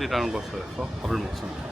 먹골이라는 곳에서 밥을 먹습니다.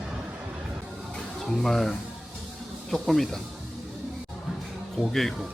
정말 조금이다. 고개국,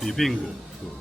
비빔국수,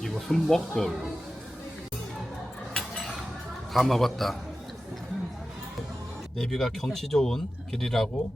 이곳은 먹골. 다 먹었다. 내비가 경치 좋은 길이라고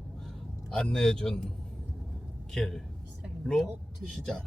안내해준 길로 시작.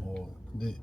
어, 근데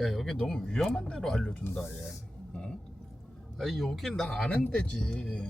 야 여기 너무 위험한 데로 알려준다 얘. 어? 아니 여긴 나 아는 데지.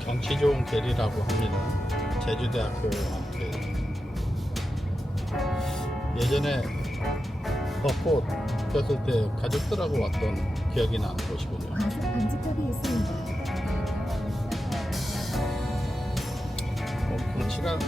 경치 좋은 길이라고 합니다. 제주대학교 앞길. 예전에 벚꽃 폈을 때 가족들하고 왔던 기억이 나는 곳이군요. 과속 방지턱이 있습니다. 어, 경치가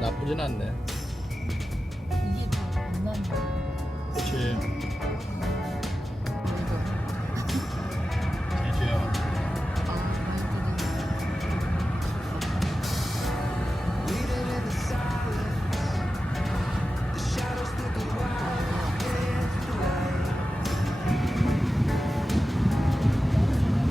나쁘진 않네.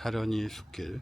샤련이 숲길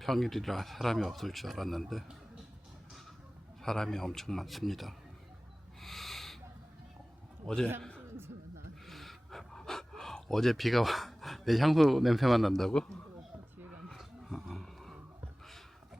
평일이라 사람이 없을 줄 알았는데 사람이 엄청 많습니다. 어제 어제 비가 와- 내 향수 냄새만 난다고? 어,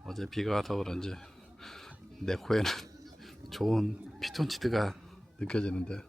어제 비가 와서 그런지 내 코에는 좋은 피톤치드가 느껴지는데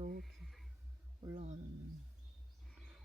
이렇게 올라가는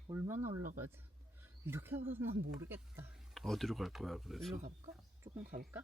얼마나 올라가지? 이렇게 가서 난 모르겠다. 어디로 갈 거야 그래서? 일로 가볼까? 조금 가볼까?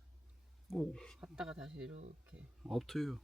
오. 갔다가 다시 이렇게. 업투유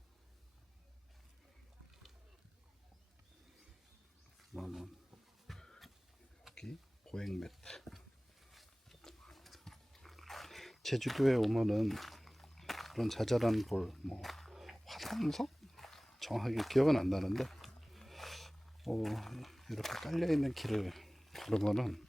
만원 여기 보행 매트 제주도에 오면은 그런 자잘한 볼 뭐 화산석? 정확하게 기억은 안 나는데 어, 이렇게 깔려 있는 길을 걸으면은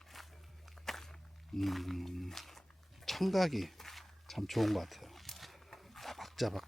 음, 청각이 참 좋은 것 같아요. 자박자박.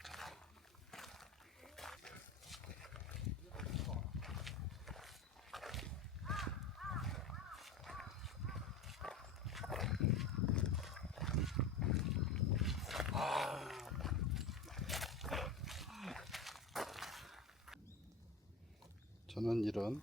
저는 이런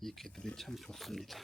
이 개들이 참 좋습니다.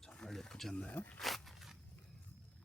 정말 예쁘지 않나요?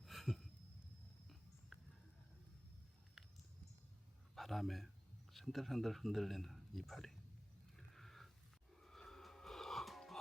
바람에 흔들흔들 흔들리는 이파리.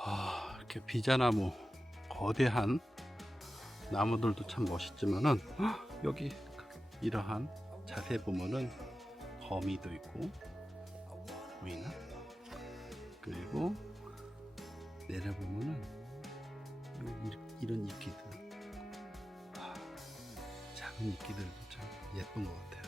아, 이렇게 비자나무 거대한 나무들도 참 멋있지만은 헉, 여기 이러한 자세히 보면은 거미도 있고 보이나? 그리고 내려보면은 이런 이끼들 아, 작은 이끼들도 참 예쁜 것 같아요.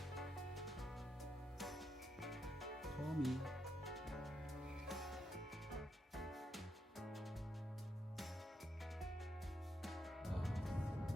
거미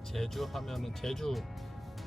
제주 하면은 제주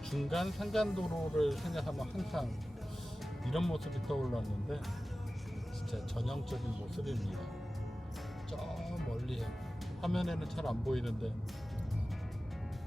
중간 산간도로를 생각하면 항상 이런 모습이 떠올랐는데 진짜 전형적인 모습입니다. 저 멀리 화면에는 잘 안 보이는데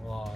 와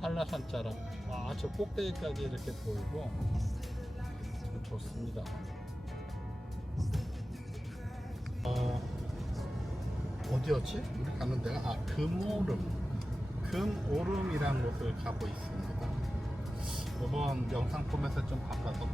한라산 자락 와저 꼭대기까지 이렇게 보이고 참 좋습니다. 어 어디였지? 우리 가는 데가 아 금오름 금오름이라는 곳을 가고 있습니다. 이번 영상 포맷을 좀 그냥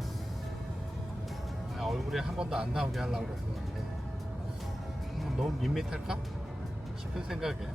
얼굴에 한 번도 안 나오게 하려고 그랬었는데 음, 너무 밋밋할까 싶은 생각에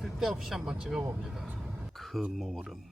쓸데없이 한번 찍어봅니다. 금오름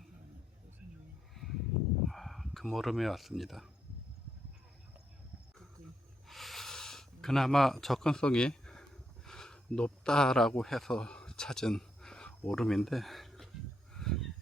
아, 금오름에 왔습니다. 그나마 접근성이 높다라고 해서 찾은 오름인데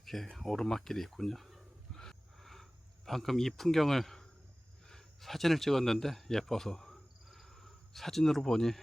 이렇게 오르막길이 있군요. 방금 이 풍경을 사진을 찍었는데 예뻐서 사진으로 보니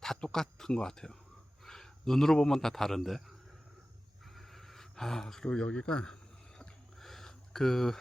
다 똑같은 것 같아요. 눈으로 보면 다 다른데. 아, 그리고 여기가 그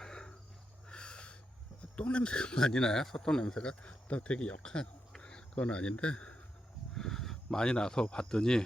똥냄새가 많이 나요. 소똥 냄새가. 또 되게 역한 건 아닌데 많이 나서 봤더니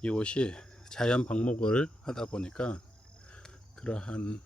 이곳이 자연 방목을 하다 보니까 그러한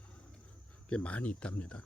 게 많이 있답니다.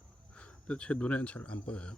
근데 제 눈에는 잘 안 보여요.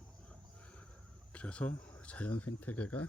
그래서 자연 생태계가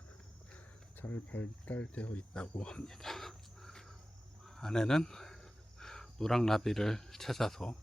잘 발달되어 있다고 합니다. 안에는 노랑나비를 찾아서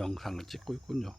영상을 찍고 있군요.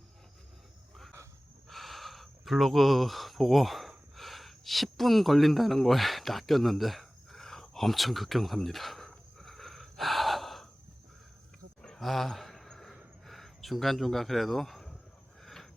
블로그 보고 10분 걸린다는 거에 낚였는데 엄청 극경삽니다. 아, 중간중간 그래도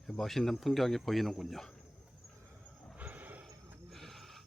멋있는 풍경이 보이는군요.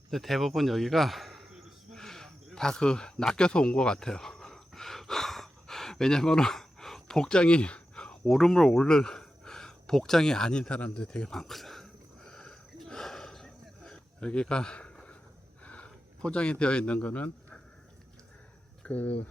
근데 대부분 여기가 다 그 낚여서 온 것 같아요. 왜냐면은 복장이 오름을 오를 복장이 아닌 사람들이 되게 많거든. 여기가 포장이 되어 있는 거는 그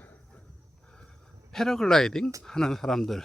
패러글라이딩 하는 사람들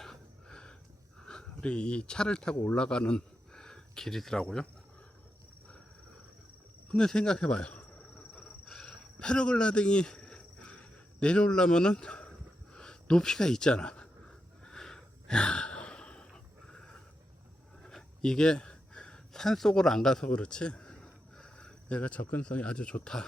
우리 이 차를 타고 올라가는 길이더라고요. 근데 생각해봐요. 패러글라이딩이 내려오려면은 높이가 있잖아. 야, 이게 산 속으로 안 가서 그렇지. 얘가 접근성이 아주 좋다.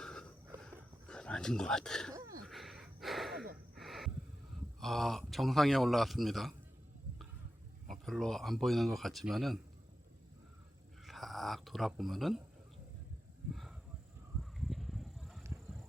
아닌 것 같아. 아, 정상에 올라왔습니다. 어, 별로 안 보이는 것 같지만은 싹 돌아보면은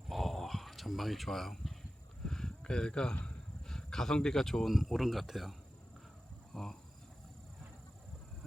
어, 전망이 좋아요. 그러니까 가성비가 좋은 오름 같아요. 어,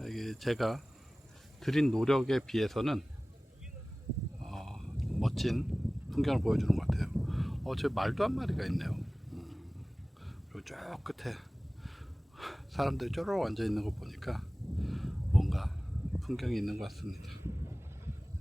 이게 제가 들인 노력에 비해서는 어, 멋진 풍경을 보여주는 것 같아요. 어, 저 말도 한 마리가 있네요. 음, 그리고 저 끝에 사람들이 쪼르륵 앉아 있는 거 보니까 뭔가 풍경이 있는 것 같습니다.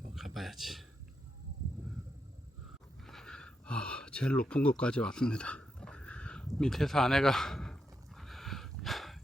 어, 가봐야지. 아, 제일 높은 곳까지 왔습니다. 밑에서 아내가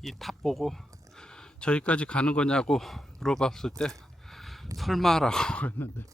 이 탑 보고 저기까지 가는 거냐고 물어봤을 때 설마라고 했는데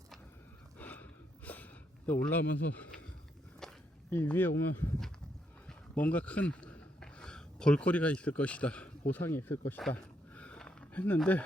올라오면서 이 위에 오면 뭔가 큰 볼거리가 있을 것이다 보상이 있을 것이다 했는데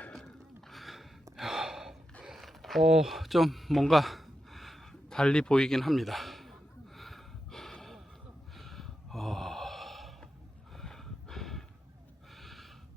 어 좀 뭔가 달리 보이긴 합니다 어,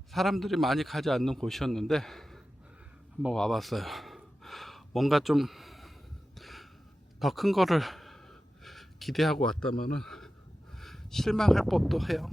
사람들이 많이 가지 않는 곳이었는데 한번 와봤어요. 뭔가 좀 더 큰 거를 기대하고 왔다면은 실망할 법도 해요.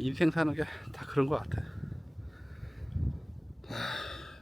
인생 사는 게 다 그런 것 같아.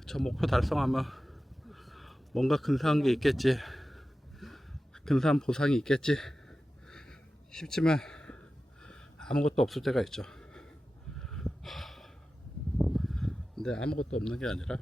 저 목표 달성하면 뭔가 근사한 게 있겠지. 근사한 보상이 있겠지. 싶지만 아무것도 없을 때가 있죠. 근데 아무것도 없는 게 아니라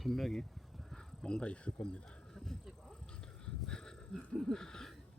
분명히 뭔가 있을 겁니다.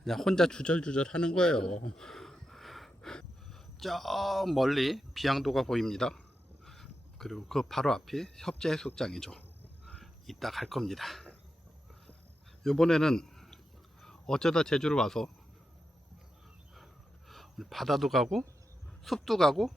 그냥 혼자 주절주절 하는 거예요 저 멀리 비양도가 보입니다 그리고 그 바로 앞이 협재 해수장이죠 이따 갈 겁니다 이번에는 어쩌다 제주를 와서 바다도 가고 숲도 가고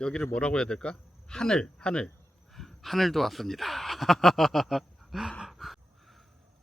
여기를 뭐라고 해야 될까? 하늘, 하늘, 하늘도 왔습니다.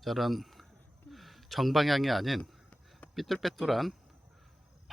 저런 정방향이 아닌 삐뚤빼뚤한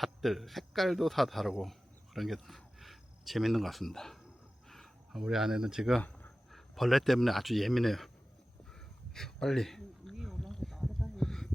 밭들 색깔도 다 다르고 그런 게 재밌는 것 같습니다. 우리 아내는 지금 벌레 때문에 아주 예민해요. 빨리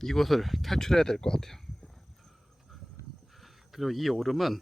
이곳을 탈출해야 될 것 같아요. 그리고 이 오름은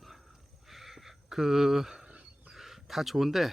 그 다 좋은데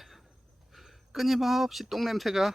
끊임없이 똥 냄새가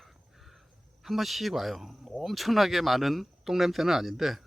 한 번씩 와요. 엄청나게 많은 똥 냄새는 아닌데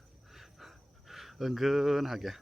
은근하게.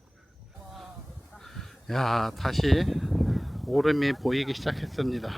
야 다시 오름이 보이기 시작했습니다.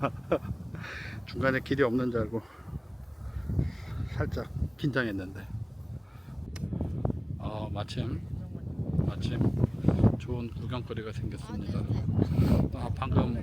중간에 길이 없는 줄 알고 살짝 긴장했는데 어, 마침 마침 좋은 구경거리가 생겼습니다. 아, 방금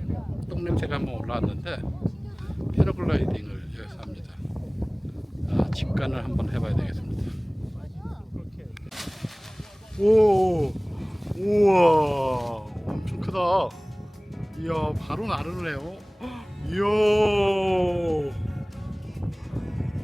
똥 냄새가 한번 올라왔는데 패러글라이딩을 여기서 합니다. 아, 직관을 한번 해봐야 되겠습니다. 오, 우와, 엄청 크다. 이야, 바로 나르네요. 이야,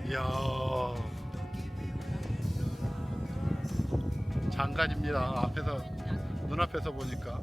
이야. 장관입니다. 앞에서 눈앞에서 보니까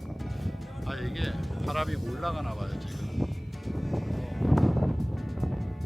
아 이게 바람이 올라가나 봐요 지금. 어.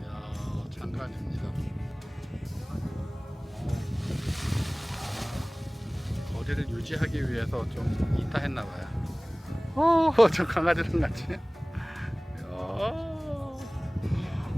야 장관입니다. 어. 거리를 유지하기 위해서 좀 이따 했나 봐요. 어, 저 강아지랑 같이. 야.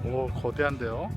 오 거대한데요.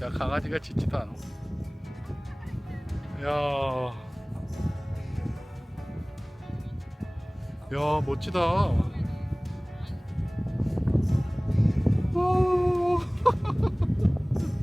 야 강아지가 짖지도 않아. 야. 야, 멋지다. 오.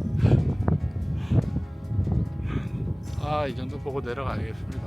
아, 이 정도 보고 내려가야겠습니다.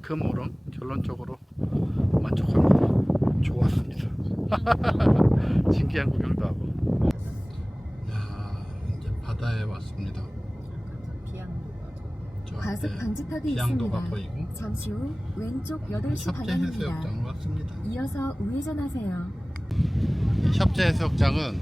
금오름 결론적으로 만족합니다. 좋았습니다. 신기한 구경도 하고. 야, 이제 바다에 왔습니다. 방지턱이 비양도가 있습니다. 보이고 잠시 후 왼쪽 8시 협재 방향입니다. 왔습니다. 이어서 우회전하세요. 이 협재 해수욕장은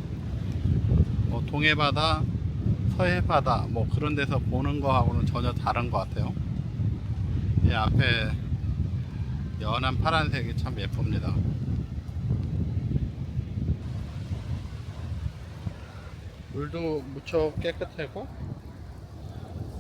뭐 동해바다, 서해 바다 뭐 그런 데서 보는 거하고는 전혀 다른 것 같아요. 이 앞에 연한 파란색이 참 예쁩니다. 물도 무척 깨끗하고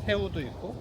새우도 있고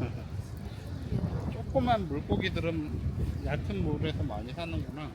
조그만 물고기들은 얕은 물에서 많이 사는구나.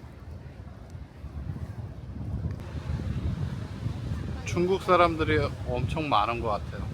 중국 사람들이 엄청 많은 것 같아요.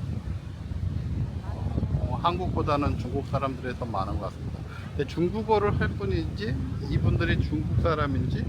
어, 한국보다는 중국 사람들이 더 많은 것 같습니다. 근데 중국어를 할 뿐인지 이분들이 중국 사람인지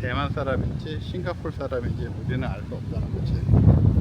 대만 사람인지 싱가포르 사람인지 우리는 알 수 없다는 거지.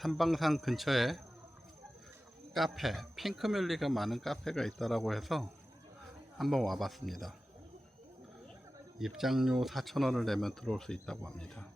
삼방산 근처에 카페, 핑크뮬리가 많은 카페가 있다라고 해서 한번 와봤습니다. 입장료 4,000원을 내면 들어올 수 있다고 합니다.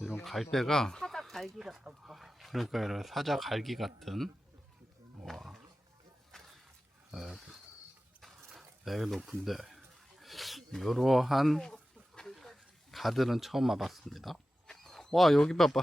이런 갈대가 사자 갈기 같다 오빠. 그러니까 이런 사자 갈기 같은 와 아, 되게 높은데 이러한 가들은 처음 와봤습니다. 와 여기 봐봐.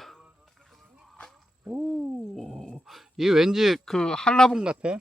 오, 이 왠지 그 한라봉 같아.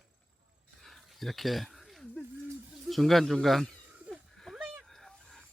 이렇게 중간 중간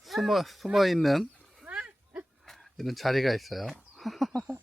숨어 숨어 있는 이런 자리가 있어요.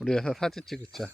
우리 여기서 사진 찍자.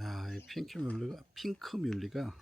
야, 이 핑크 뮬리가 핑크 뮬리가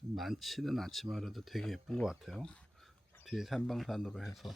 좀 많지는 않지만 그래도 되게 예쁜 것 같아요. 뒤에 산방산으로 해서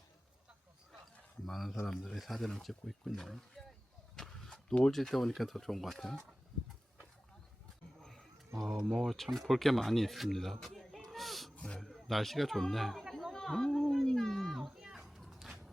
많은 사람들이 사진을 찍고 있군요. 노을질 때 오니까 더 좋은 것 같아요. 어, 뭐 참 볼 게 많이 있습니다. 네, 날씨가 좋네. 음.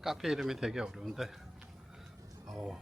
카페 이름이 되게 어려운데, 어,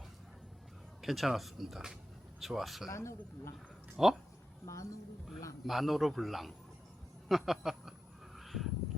괜찮았습니다. 좋았어요. 마누르 블랑. 어? 마누르 블랑. 마노르 블랑.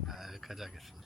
아, 가자겠습니다.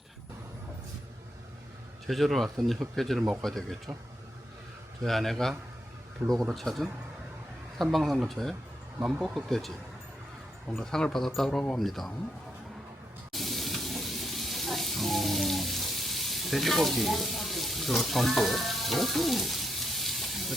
제주를 왔더니 흑돼지를 먹어야 되겠죠? 저희 아내가 블로그로 찾은 삼방산 근처에 만복 흑돼지. 뭔가 상을 받았다고 합니다. 어, 돼지고기, 그리고 전복. 오,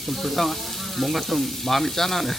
좀 불쌍한, 뭔가 좀 마음이 짠하네.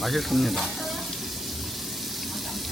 맛있습니다.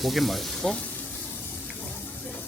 고기 맛있고,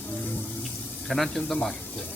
음, 계란찜도 맛있고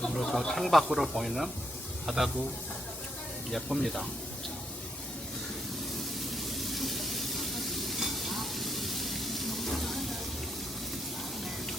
그리고 저 창 밖으로 보이는 바다도 예쁩니다.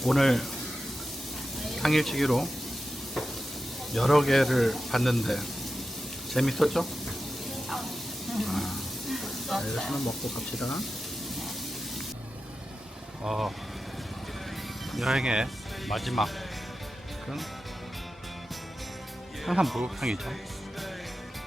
오늘 당일치기로 여러 개를 봤는데 재밌었죠? 아, 자, 이렇게는 먹고 갑시다. 어, 여행의 마지막은 항상 목욕탕이죠.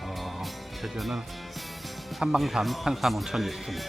어, 제주는 삼방산 판산 온천이 있습니다.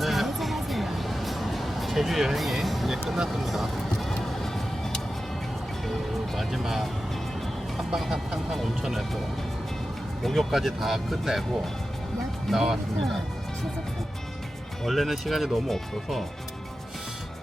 약 300m 네. 제주 여행이 이제 끝났습니다. 그 마지막 한방산 탄산 온천에서 목욕까지 다 끝내고 약 200m 나왔습니다. 원래는 시간이 너무 없어서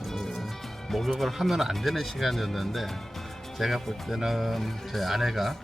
그 목욕을 하면 안 되는 시간이었는데 제가 볼 때는 제 아내가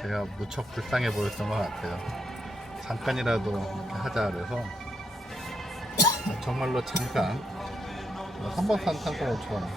제가 무척 불쌍해 보였던 것 같아요. 잠깐이라도 하자 그래서 정말로 잠깐 한번산 탄산 온천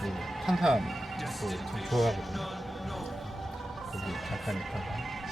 그 탄산 그좀 좋아하거든요. 거기 잠깐 있다가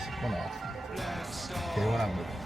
씻고 나왔습니다. 개운합니다.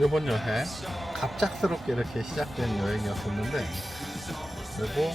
이번 여행 갑작스럽게 이렇게 시작된 여행이었었는데 그리고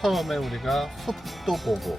처음에 우리가 숲도 보고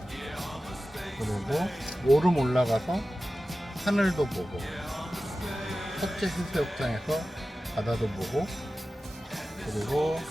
그리고 오름 올라가서 하늘도 보고 첫째 해수욕장에서 바다도 보고 그리고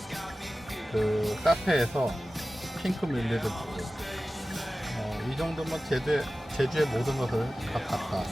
그 카페에서 핑크 밀리도 보고. 어, 이 정도면 제주, 제주의 모든 것을 다 봤다.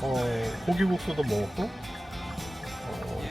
어, 고기국수도 먹었고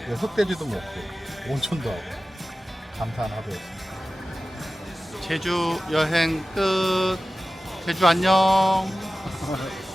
흑돼지도 먹고 온천도 하고 하루였습니다. 제주 여행 끝. 제주 안녕.